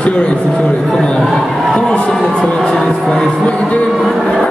Security, security, come on. Come on, send it to in his face. What are you doing. Yeah.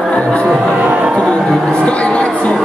Come on, dude. Scotty lights up.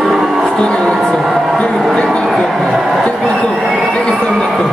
Scotty lights up. Dude, get back up, man. Get back up. Get yourself back up.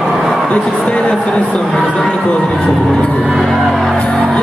They can stay there for this song, because they're going to cause any trouble.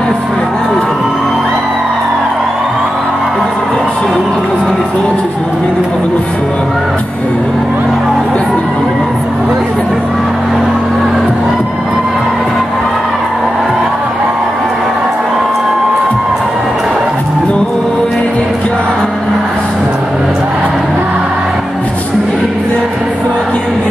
Yes, mate, there we go. If there's a boxer, you won't have as many torches, you'll really have enough to, um, yeah.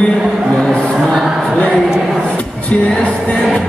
My place. Just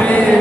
Amen.